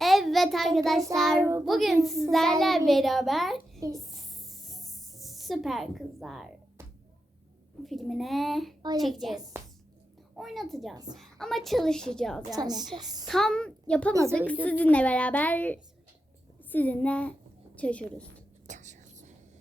Evet arkadaşlar bugün sizlerle beraber Süper Kızlar filmine çekeceğiz. Oynatacağız. Ama çalışacağız yani. Çalışacağız. Tam yapamadık. Sizinle beraber sizinle çalışıyoruz.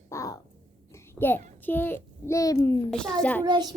Wow. Geçelim.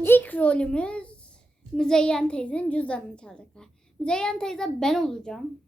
İlk rolümüz Müzeyyen teyzenin cüzdanını çalacaklar. Müzeyyen teyze ben olacağım.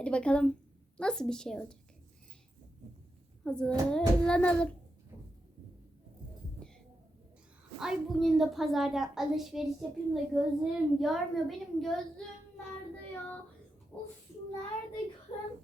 Hadi bakalım nasıl bir şey olacak. Hazırlanalım. Ay bugün de pazardan alışveriş yapayım da gözlerim görmüyor. Benim gözlüğüm nerede ya? Of nerede görüm?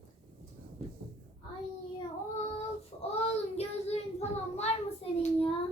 Ay of oğlum gözlüğün falan var mı senin ya?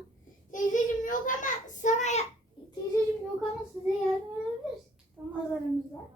Teyzeciğim yok ama sana ya... Teyzeciğim yok ama size yardım edebiliriz. Pazarımızda.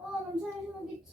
Oğlum sen şunu sen.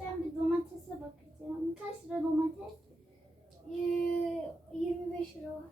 Ben bir domatese bakacağım. Kaç lira domates? Ee, 25 lira var.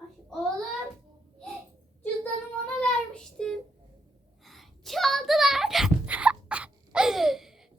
Ay, oğlum. Cüzdanımı ona vermiştim. Çaldılar.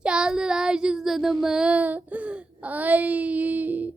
Çaldılar cüzdanımı. Ay.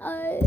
Ay.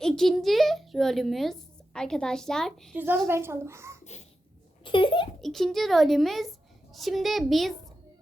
İkinci rolümüz arkadaşlar. Cüzdanı ben çaldım. İkinci rolümüz şimdi biz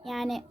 yani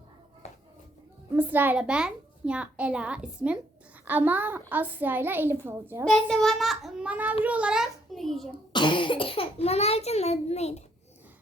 Mısra ile ben ya Ela ismim ama Asya ile Elif olacağız. Ben de mana, manavcı olarak bunu giyeceğim. Manavcının adı neydi?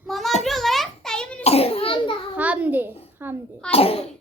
Manavcı olarak dayımın. Hem de Hamdi. Hamdi. Hayır.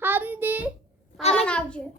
Hamdi. Manavcı.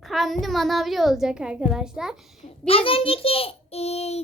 Hamdi manavcı olacak arkadaşlar. Biz, Az önceki e,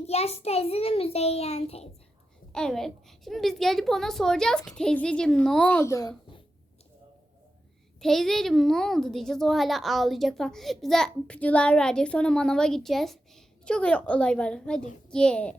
yaş teyze de Müzeyyen teyze. evet. Şimdi biz gelip ona soracağız ki teyzeciğim ne oldu? Teyzeciğim ne oldu diyeceğiz. O hala ağlayacak falan. Bize ipucular verecek. Sonra manava gideceğiz. Çok olay var. Hadi geçelim.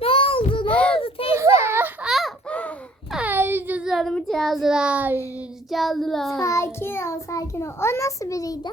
Ne oldu? Ne oldu teyze? Ay cüzdanımı çaldılar. Çaldılar. Sakin ol, sakin ol. O nasıl biriydi?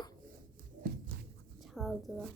Çaldılar.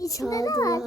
İçinde ne var?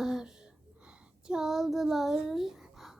Çaldılar.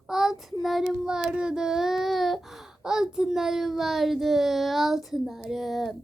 Altınlarım vardı. Altınlarım vardı. Altınlarım.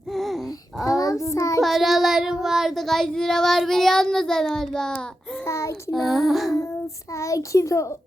Tamam, Altın sakin paralarım vardı. Kaç lira var biliyor musun sen orada? Sakin Ah. ol, sakin ol.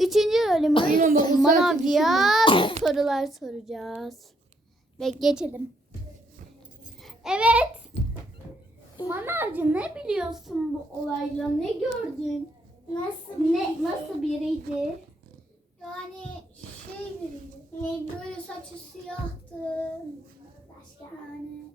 Üçüncü bölümümüz manavcıya sorular soracağız. Ve geçelim. Evet. Manavcı ne biliyorsun bu olayla? Ne gördün? Nasıl Ne nasıl biriydi? Yani şey biriydi. Ne böyle saçı siyahtı. Başka yani.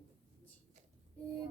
E,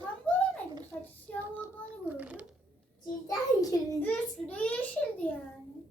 tam göremedim. Saçı siyah olduğunu gördüm. Cidden gördüm. Üstü de yeşildi yani.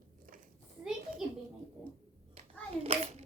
Sizinki gibi miydi? Aynen.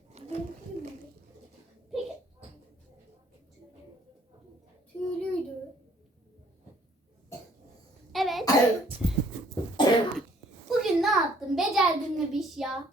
Yaptın? Becerdin mi bir şey ya?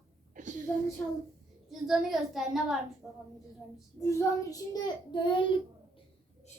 Cüzdanı çaldım. Cüzdanı göster. Ne varmış bakalım cüzdanın içinde? Cüzdanın içinde değerli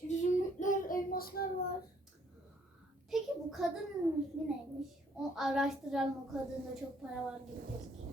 zümrütler, elmaslar var. Peki bu kadının ismi neymiş? O araştıralım o kadında çok para var gibi gözüküyor.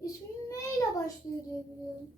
İsmi M ile başlıyor diye biliyorum.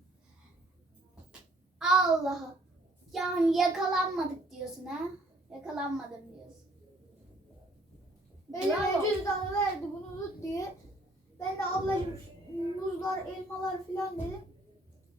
Allah. Yani yakalanmadık diyorsun ha? Yakalanmadım diyorsun. Bravo. cüzdanı verdi bunu tut diye. Ben de ablacığım şu muzlar, elmalar filan dedim.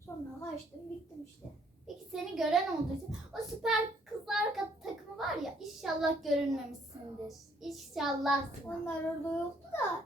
Sonra kaçtım gittim işte. Peki seni gören olduğu için o süper kızlar takımı var ya inşallah görünmemişsindir. İnşallah. Onlar orada yoktu da.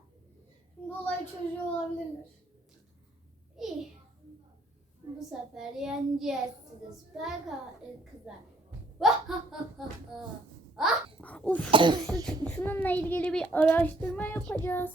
Şimdi olayı çözüyor olabilirler. İyi. Bu sefer yeneceğiz sizi süper kızlar. Ah! Uf, şu- şununla ilgili bir araştırma yapacağız.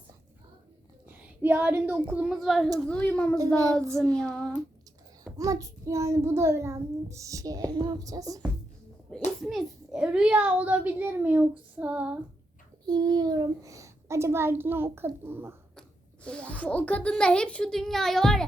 Yarın da okulumuz var. Hızlı uyumamız Evet. lazım ya. Ama yani bu da önemli bir şey. Ne yapacağız? İsmi Rüya olabilir mi yoksa? Bilmiyorum. Acaba yine o kadın mı? O kadın da hep şu dünyaya var ya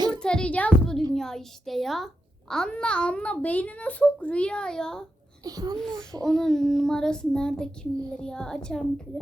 kurtaracağız bu dünya işte ya. Anla anla beynine sok rüya ya. Anla. Onun numarası nerede kim bilir ya. Açarım kili.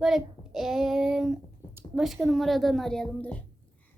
Böyle eee, başka numaradan arayalım dur.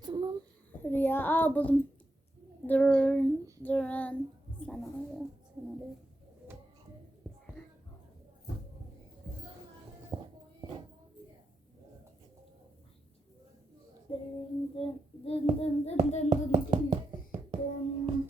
Tamam. Rüya. Aa buldum. Durun. Durun. Sen ara. Sen ara. Dın dın dın dın dın dın dın dın. Dın.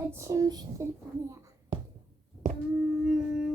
Açayım şu telefonu ya. Hmm.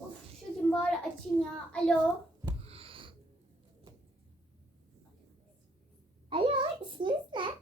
Of şu gün bari açayım ya. Alo. Alo isminiz ne?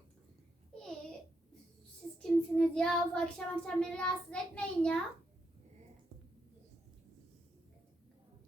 Siz kimsiniz ya? Bu akşam akşam beni rahatsız etmeyin ya.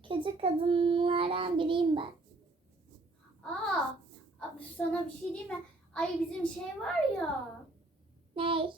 Kötü kadınlardan biriyim ben. Aa, sana bir şey diyeyim mi? Ay bizim şey var ya. Ne?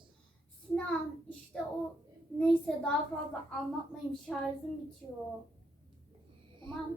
Sinan işte o neyse daha fazla anlatmayayım şarjım bitiyor. Tamam.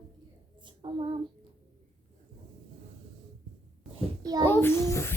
Tamam. Ya of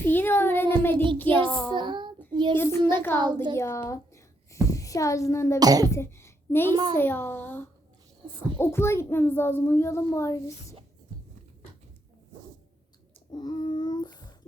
yine öğrenemedik ya. Yarısı, Yarısında kaldı ya. Şarjının da bitti. Neyse Ama- ya. Okula gitmemiz lazım. Uyuyalım bari biz. Hmm,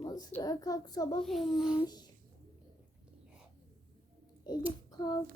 Masra kalk sabah olmuş. Elif kalk.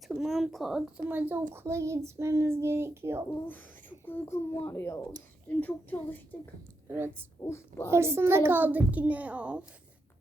Tamam kalktım hadi okula gitmemiz gerekiyor. Of çok uykum var ya. Of, Dün çok çalıştık. Evet. Of bari telefon- kaldık yine ya.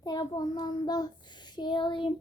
Telefondan da şey alayım.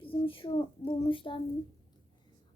Bizim şu bulmuşlar?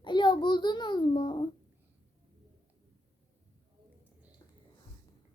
Alo buldunuz mu?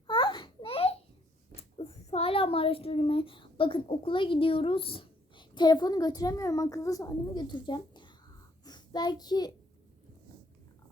Ha ne? Hala mı araştırıyorum ben? Bakın okula gidiyoruz. Telefonu götüremiyorum. Akıllı saatimi götüreceğim. Belki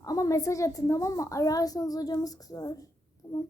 ama mesaj atın tamam mı? Ararsanız hocamız kızar. Tamam.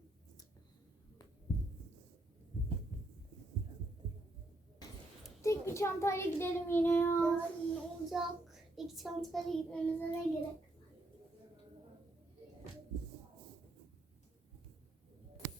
Tek bir çantayla gidelim yine ya. Yarın ne olacak? İlk çantayla gitmemize ne gerek?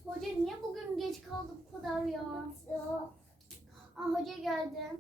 Hoca niye bugün geç kaldı bu kadar ya? Ya. Aa hoca geldi.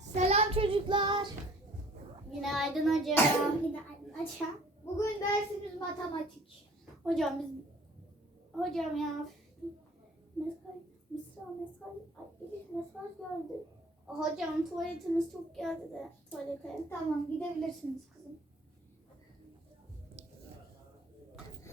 Selam çocuklar. Günaydın hocam. Günaydın hocam. Bugün dersimiz matematik. hocam biz hocam ya mesaj Mısra mesaj ay Elif mesaj geldi. Hocam tuvaletimiz çok geldi de tuvalete. Tamam gidebilirsiniz kızım.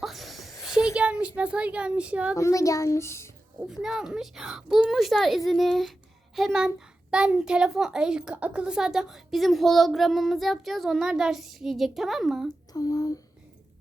Of, şey gelmiş mesaj gelmiş ya. Ona gelmiş. Of ne yapmış? Bulmuşlar izini. Hemen ben telefon e, akıllı saatte bizim hologramımızı yapacağız. Onlar ders işleyecek tamam mı? Tamam.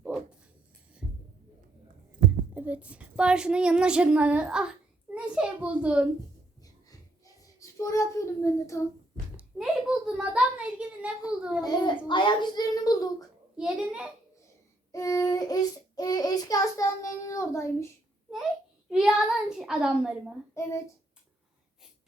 Hop. Evet. Bari şunun yanına şırmanı. Ah ne şey buldun? Spor yapıyordum ben de tam. Ne buldun? Adamla ilgili ne buldun? Evet, ayak izlerini bulduk. Yerini Ee, es, e, eski hastanenin oradaymış. ne? Rüyanın adamları mı? Evet.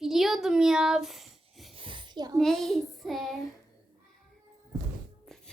Biliyordum ya. Ya. Neyse.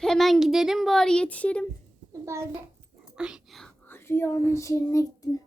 Hemen gidelim bari yetişelim. Ben de Ay rüyanın şehrine gittim.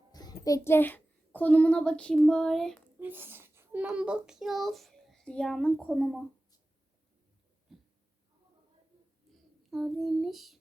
Bekle konumuna bakayım bari. hemen bakıyor. Rüyanın konumu. Neredeymiş?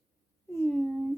Hmm.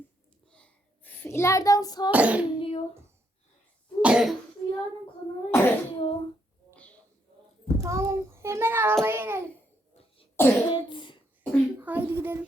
İleriden sağ geliyor. Bu rüyanın konumu yazıyor. Tamam. Hemen arabaya inelim. Evet. Haydi gidelim.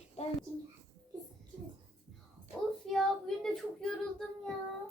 Of ya bugün de çok yoruldum ya.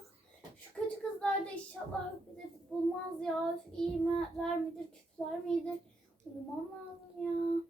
Şu kötü kızlar da inşallah bizi bulmaz ya. İyi miler midir, kötüler midir? Uyumam lazım ya.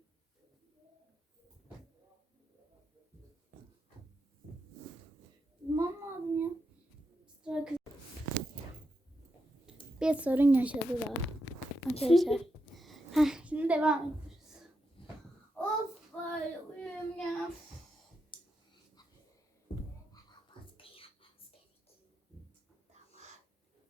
Uyumam lazım ya. Bir sorun yaşadı da. Arkadaşlar. Heh, şimdi devam ediyoruz. Of bari uyuyayım ya.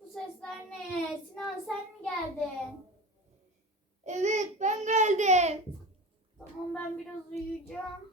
Bu sesler ne? Sinan sen mi geldin? Evet ben geldim. Tamam ben biraz uyuyacağım.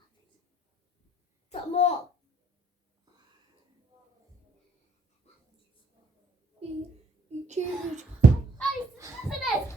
Tamam. İki, üç. Sizsiniz.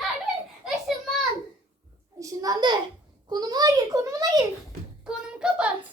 Yardım et. Işınlan. Işınlandı. Konumuna gir, konumuna gir. Konumu kapat.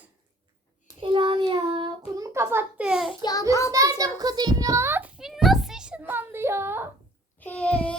Helal ya. Konumu kapattı. Ya biz nerede bu kadın ya? Bir Nasıl ışınlandı ya? He.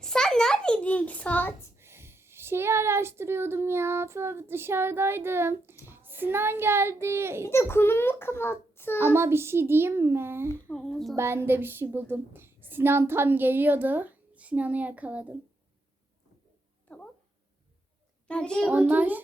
Sen neredeydin iki saat? Şeyi araştırıyordum ya. Dışarıdaydım. Sinan geldi. Bir de konumu kapattı. Ama bir şey diyeyim mi? Oldu. Ben de bir şey buldum. Sinan tam geliyordu. Sinan'ı yakaladım. Tamam. Nereye Onlar götürüyor?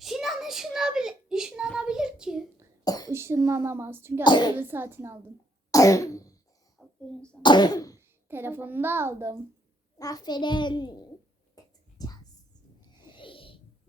Sinan ışınlanabilir, ışınlanabilir ki. ışınlanamaz. Çünkü akıllı saatini aldım. Aferin sana. Telefonunu da aldım. Aferin.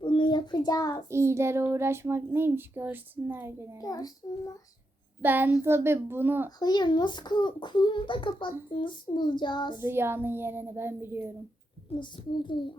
Bunu yapacağız. İyilere uğraşmak neymiş görsünler gene. Görsünler. Ben tabii bunu Hayır nasıl kol- kolumu da kapattı. Nasıl bulacağız? rüyanın yerini ben biliyorum. Nasıl buldun ya?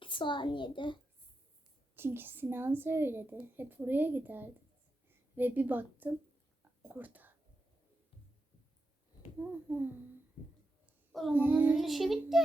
İki saniyede. Çünkü Sinan söyledi. Hep oraya giderdi. Ve bir baktım orada. O zaman onun işi bitti.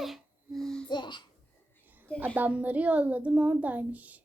Adamları yolladım oradaymış.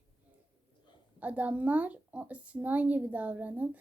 Adamlar o Sinan gibi davranıp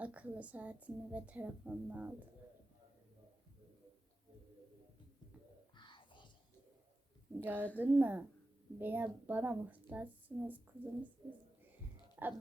akıllı saatini ve telefonunu aldı. Gördün mü? Bana, bana muhtaçsınız kızım siz.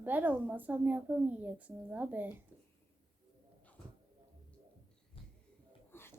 Ben olmasam yapamayacaksınız abi.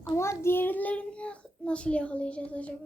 Ama diğerlerini nasıl yakalayacağız acaba?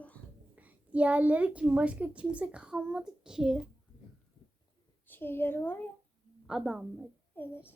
Diğerleri kim? Başka kimse kalmadı ki. Şeyleri var ya. Adamlar. Evet.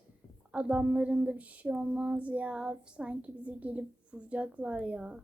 Adamların da bir şey olmaz ya. Sanki bizi gelip vuracaklar ya.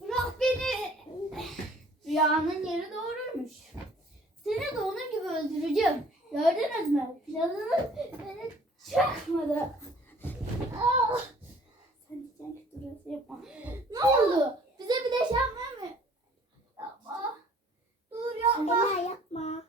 Bırak beni. Rüyanın yeri doğruymuş. Seni de onun gibi öldüreceğim. Gördünüz mü? Planınız beni çakmadı. Ah! Sen diyeceksin ki durası yapma. Ne oldu? Bize bir de şey yapmıyor mu? Yapma. Dur yapma. Asya yapma.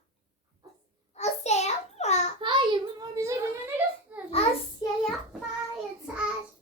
Asya yapma. Hayır bunlar bize gününü gösterecek. Asya yapma yeter.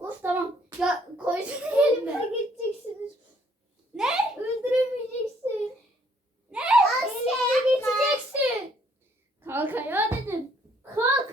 Of tamam. Ya koysana elime. gideceksiniz. Ne? Öldüremeyeceksin. Ne? Asya Elime yapma. geçeceksin. Kalk ayağa dedim. Kalk.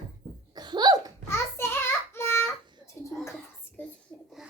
Kalk. Asya yapma. Çocuğun kafası gözüküyor biraz.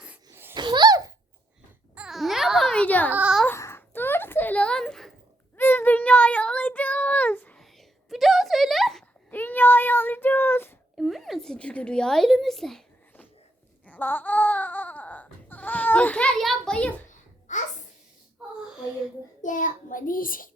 Kalk. Ne yapamayacağız? Dur söyle lan. Biz dünyayı alacağız. Bir daha söyle. Dünyayı alacağız. Emin misin çünkü rüya elimizde. Yeter ya bayıl. As. Bayıldı. Ya yapma diyecek.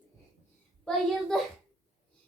Bayıldı.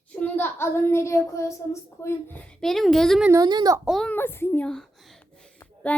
Şunu da alın nereye koyuyorsanız koyun. Benim gözümün önünde olmasın ya.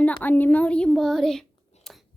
Ben de annemi arayayım bari.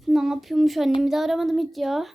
Ne yapıyormuş annemi de aramadım hiç ya.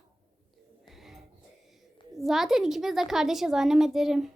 Zaten ikimiz de kardeşiz anneme derim.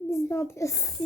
Biz ne yapıyoruz?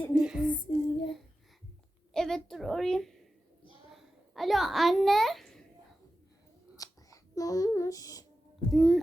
Evet dur arayayım. Alo anne. ne olmuş?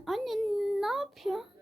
Anne ne yapıyor?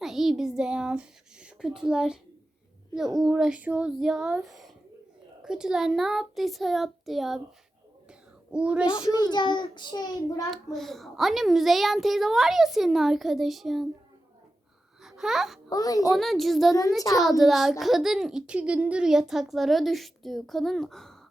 Ha, iyi biz de ya. Şu kötüler. Bir de uğraşıyoruz ya. Kötüler ne yaptıysa yaptı ya. Uğraşıyoruz. Yapmayacak şey bırakmadım. Anne Müzeyyen teyze var ya senin arkadaşın. Ha? Onun, Onun cüzdanını çaldılar. çalmışlar. Kadın iki gündür yataklara düştü. Kadın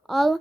al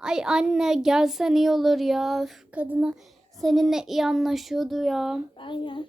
ay anne gelsen iyi olur ya. Kadına seninle iyi anlaşıyordu ya. Aynen.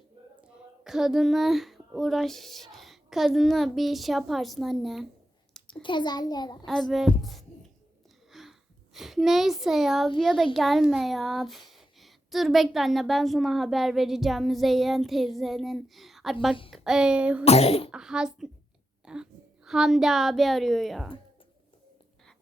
Kadına uğraş. Kadına bir şey yaparsın anne. Tezelli. Evet. Neyse ya ya da gelme ya. Dur bekle anne ben sana haber vereceğim Müzeyyen teyzenin. Ay bak e, has, Hamdi abi arıyor ya.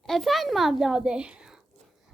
Efendim Hamdi abi.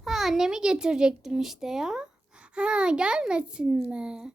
Ha annemi getirecektim işte ya. Ha gelmesin mi?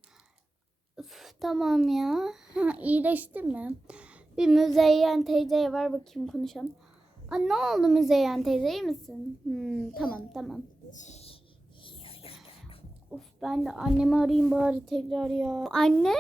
Tamam ya. Ha, iyileşti mi? Bir Müzeyyen teyzeye ver bakayım konuşalım. Aa, ne oldu Müzeyyen teyze iyi misin? Hmm, tamam tamam. Of Ben de annemi arayayım bari tekrar ya. Anne?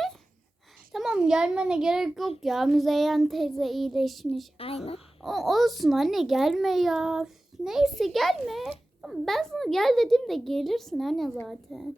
Tamam gelmene gerek yok ya. Müzeyyen teyze iyileşmiş. Aynen. O, olsun anne gelme ya. Neyse gelme. Ben sana gel dediğimde gelirsin anne zaten.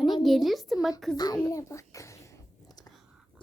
Anne Anne. gelirsin bak kızım. Anne bak.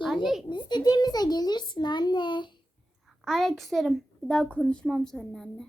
Anne, istediğimize gelirsin anne. anne küserim. Bir daha konuşmam seninle anne.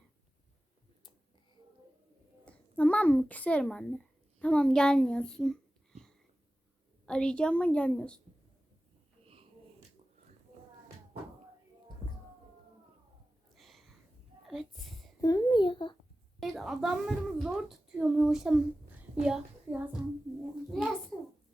Tamam mı? Küserim anne. Tamam gelmiyorsun. Arayacağım ama gelmiyorsun. Evet. Durmuyor. Evet adamlarımız zor tutuyormuş ama ya ya sen ya. Biraz.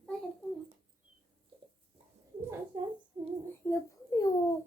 Ben yapamıyorum. Yapamıyor.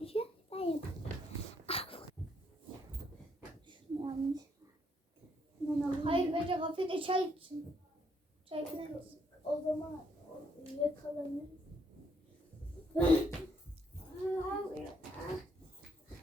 Ya, ben yapayım. Şunu yanlış. Hemen alayım. Hayır bence kafede çay için. Çay falan o zaman yakalanır.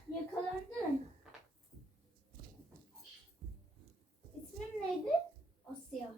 Yakalandın. İsmin neydi? Asya.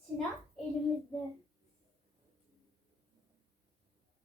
Sinan elimizde.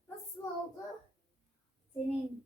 Nasıl oldu? Senin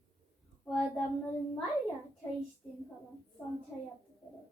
o adamların var ya çay içtiğin falan. Son çay yaptıkları.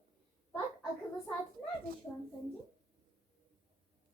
Bak akıllı saatin nerede şu an sence?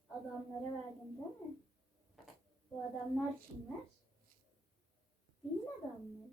Adamlara verdin değil mi? Bu adamlar kimler? Din adamları.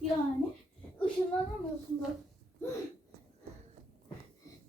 Yani ışınlanamıyorsun bak.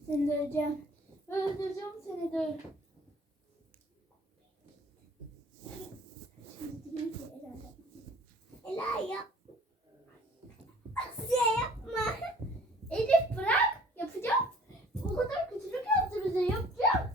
Seni döveceğim. Öldüreceğim seni de. Ela yap. Asya yapma. Elif bırak. Yapacağım. O kadar kötülük yaptı bize. Yapacağım.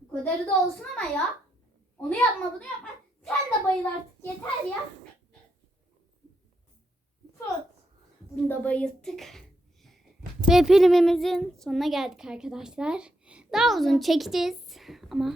Bu kadarı da olsun ama ya. Onu yapma bunu yapma. Sen de bayıl artık. Yeter ya. Fut. Bunu da bayılttık. Ve filmimizin sonuna geldik arkadaşlar. Daha uzun çekeceğiz. Ama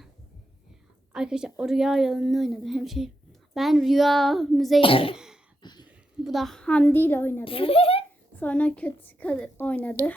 arkadaşlar o rüya yalanını oynadı. Hem şey ben rüya müzeyi bu da Hamdi ile oynadı. Sonra kötü kadın oynadı.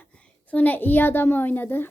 Sonra iyi adam oynadı.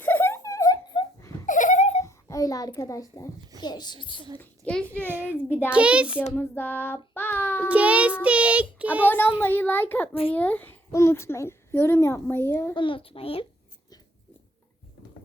Öyle arkadaşlar. Görüşürüz. Görüşürüz bir dahaki Kes. videomuzda. Bye. Kestik. Abone olmayı, like atmayı, Unutmayın. yorum yapmayı, Unutmayın.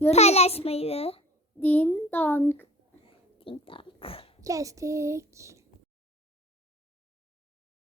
yorum Paylaşmayı. din dong. Ding dong. Kestik.